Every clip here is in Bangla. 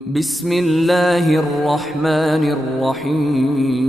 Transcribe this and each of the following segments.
بسم الله الرحمن الرحيم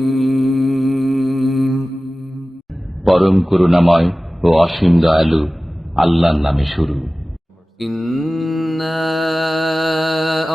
পরম করুণাময় ও অসীম দয়ালু আল্লাহর নামে শুরু إنا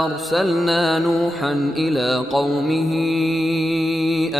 أرسلنا نوحا إلى قومه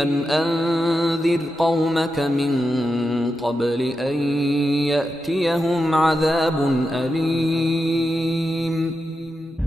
أن أنذر قومك من قبل أن يأتيهم عذاب أليم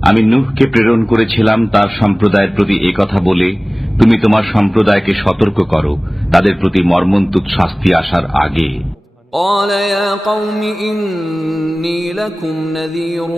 আমি নুহকে প্রেরণ করেছিলাম তার সম্প্রদায়ের প্রতি এ কথা বলে তুমি তোমার সম্প্রদায়কে সতর্ক করো তাদের প্রতি মর্মন্তুদ শাস্তি আসার আগে قال يا قوم إني لكم نذير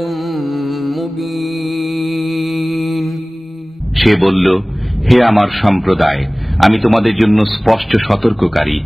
مبين সে বলল হে আমার সম্প্রদায় আমি তোমাদের জন্য স্পষ্ট সতর্ককারী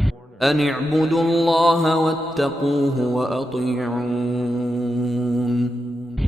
أن اعبدوا الله واتقوه وأطيعون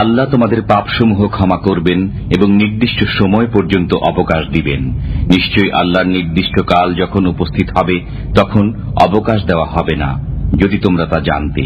আল্লাহ তোমাদের পাপসমূহ ক্ষমা করবেন এবং নির্দিষ্ট সময় পর্যন্ত অবকাশ দিবেন। নিশ্চয়ই আল্লাহর নির্দিষ্ট কাল যখন উপস্থিত হবে তখন অবকাশ দেওয়া হবে না যদি তোমরা তা জানতে।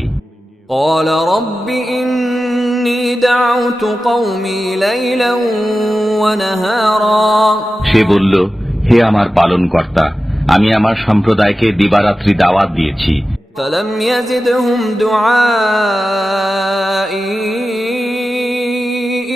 সে বলল হে আমার পালন কর্তা আমি আমার সম্প্রদায়কে দিবারাত্রি দাওয়াত দিয়েছি। فلم يزدهم دعائي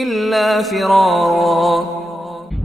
إلا فرارا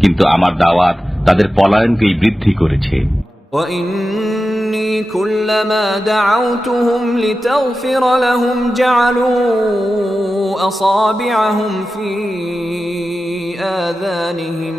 কিন্তু আমার দাওয়াত তাদের পলায়নকেই বৃদ্ধি করেছে وإني كلما دعوتهم لتغفر لهم جعلوا أصابعهم في آذانهم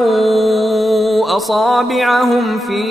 جعلوا أصابعهم في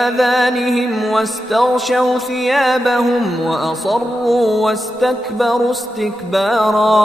آذانهم واستغشوا ثيابهم وأصروا واستكبروا استكبارا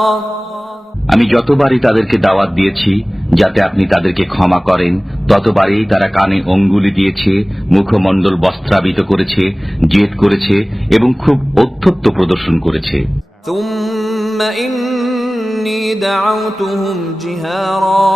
আমি যতবারই তাদেরকে দাওয়াত দিয়েছি যাতে আপনি তাদেরকে ক্ষমা করেন ততবারই তারা কানে অঙ্গুলি দিয়েছে মুখমণ্ডল বস্ত্রাবিত করেছে জেদ করেছে এবং খুব অত্যত্ব প্রদর্শন করেছে ثم إني دعوتهم جهارا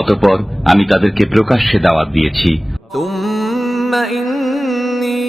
অতপর আমি তাদেরকে প্রকাশ্যে দাওয়াত দিয়েছি ثم إني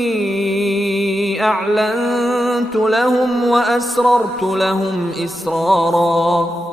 أعلنت لهم وأسررت لهم إسرارا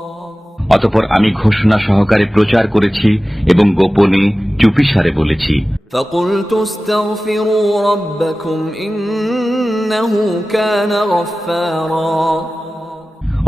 অতপর আমি ঘোষণা সহকারে প্রচার করেছি এবং গোপনে চুপিসারে বলেছি فقلت استغفروا ربكم إنه كان غفارا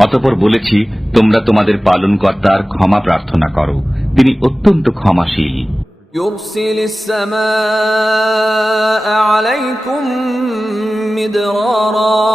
অতপর বলেছি তোমরা তোমাদের পালনকর্তার ক্ষমা প্রার্থনা করো তিনি অত্যন্ত ক্ষমাশীল يرسل السماء عليكم مدرارا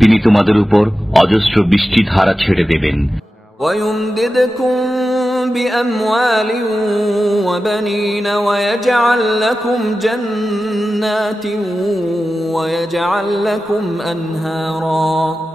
তিনি তোমাদের উপর অজস্র বৃষ্টিধারা ছেড়ে দেবেন ويمددكم بأموال وبنين ويجعل لكم جنات ويجعل لكم أنهارا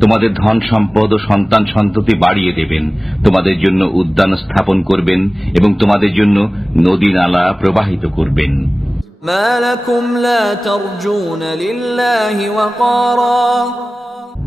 তোমাদের ধন সম্পদ ও সন্তান সন্ততি বাড়িয়ে দেবেন। তোমাদের জন্য উদ্যান স্থাপন করবেন এবং তোমাদের জন্য নদী নালা প্রবাহিত করবেন।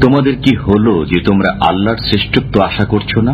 তোমাদের কি হলো যে তোমরা আল্লাহর শ্রেষ্ঠত্ব আশা করছ না?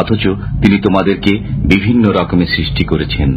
অথচ তিনি তোমাদেরকে বিভিন্ন রকমের সৃষ্টি করেছেন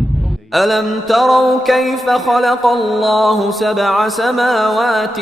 ألم تروا كيف خلق الله سبع سماوات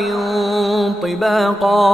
طباقا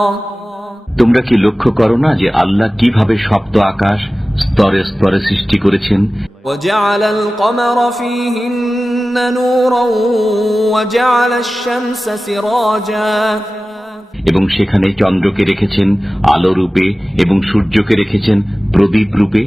তোমরা কি লক্ষ্য করো না যে আল্লাহ কিভাবে সপ্ত আকাশ স্তরে স্তরে সৃষ্টি করেছেন وجعل القمر فيهن نورا وجعل الشمس سراجا এবং সেখানে চন্দ্রকে রেখেছেন আলো রূপে এবং সূর্যকে রেখেছেন প্রদীপ রূপে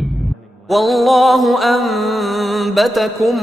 والله أنبتكم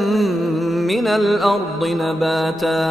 من الأرض نباتا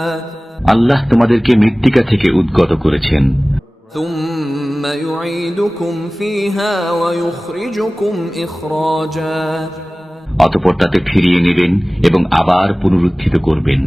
আল্লাহ তোমাদেরকে মৃত্তিকা থেকে উদ্গত করেছেন ثم يعيدكم فيها ويخرجكم إخراجا অতপর তাতে ফিরিয়ে নেবেন এবং আবার পুনরুত্থিত করবেন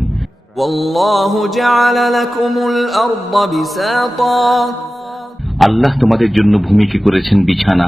والله جعل لكم الأرض بساطا আল্লাহ তোমাদের জন্য ভূমিকে করেছেন বিছানা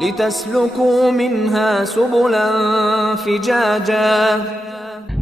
لتسلكوا منها سبلا فجاجا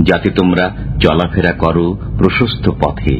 যাতে তোমরা চলাফেরা করো প্রশস্ত পথে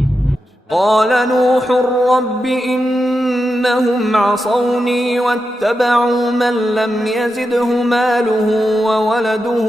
قال نوح رب إنهم عصوني واتبعوا من لم يزده ماله وولده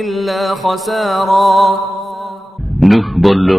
إلا خسارا নুহ বলল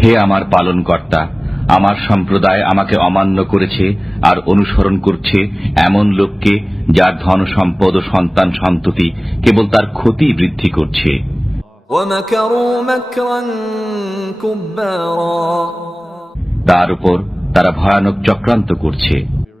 হে আমার পালনকর্তা আমার সম্প্রদায় আমাকে অমান্য করেছে আর অনুসরণ করছে এমন লোককে যার ধন সম্পদ ও সন্তান সন্ততি কেবল তার ক্ষতি বৃদ্ধি করছে। তার উপর তারা ভয়ানক চক্রান্ত করছে।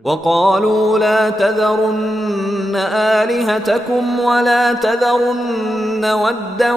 وقالوا لا تذرن آلهتكم ولا تذرن ودا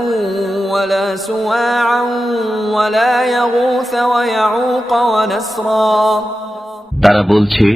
ولا سواعا ولا يغوث ويعوق ونسرا তারা বলছে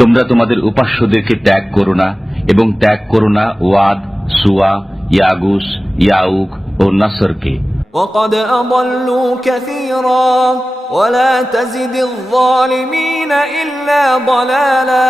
তোমরা তোমাদের উপাস্যদেরকে ত্যাগ করো না এবং ত্যাগ করো না ওয়াদ সুয়া ইয়াগুস ইয়াউক ও নাসরকে وقد أضلوا كثيرا ولا تزد الظالمين إلا ضلالا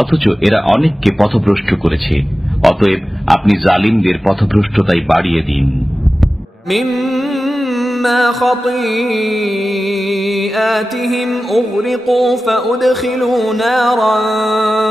অথচ এরা অনেককে পথভ্রষ্ট করেছে অতএব আপনি জালিমদের পথভ্রষ্টতাই বাড়িয়ে দিন مما خطيئاتهم أغرقوا فأدخلوا نارا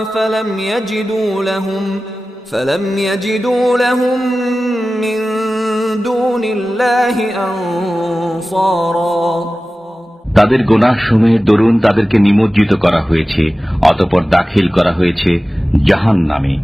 فلم يجدوا لهم فلم يجدوا لهم من دون الله أنصارا তাদের গোনাহ সমূহের দরুন তাদেরকে নিমজ্জিত করা হয়েছে অতপর দাখিল করা হয়েছে জাহান নামে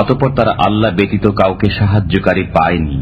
অতপর তারা আল্লাহ ব্যতীত কাউকে সাহায্যকারী পায়নি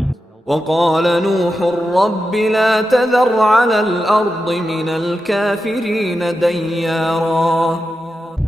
وقال نوح رب لا تذر على الأرض من الكافرين ديارا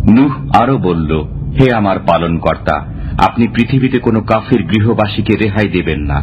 নুহ আরো বলল হে আমার পালনকর্তা আপনি পৃথিবীতে কোনো কাফির গৃহবাসীকে রেহাই দেবেন না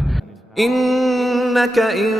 إنك إن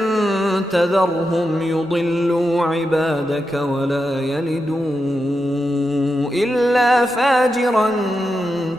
تذرهم يضلوا عبادك ولا يلدوا إلا فاجرا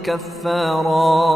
كفارا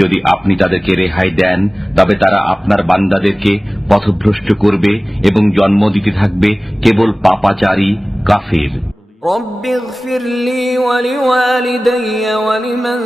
যদি আপনি তাদেরকে রেহাই দেন তবে তারা আপনার বান্দাদেরকে পথভ্রষ্ট করবে এবং জন্ম দিতে থাকবে কেবল পাপাচারী কাফের رب اغفر لي ولوالدي ولمن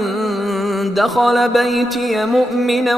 دخل بيتي مؤمنا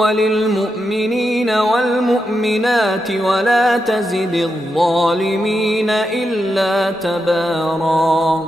وللمؤمنين والمؤمنات ولا تزد الظالمين إلا تبارا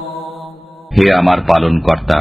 হে আমার পালনকর্তা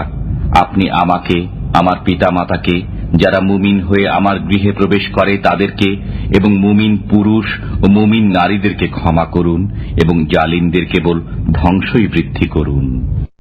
আপনি আমাকে আমার পিতা মাতাকে যারা মুমিন হয়ে আমার গৃহে প্রবেশ করে তাদেরকে এবং মুমিন পুরুষ ও মুমিন নারীদেরকে ক্ষমা করুন এবং জালিমদের কেবল ধ্বংসই বৃদ্ধি করুন।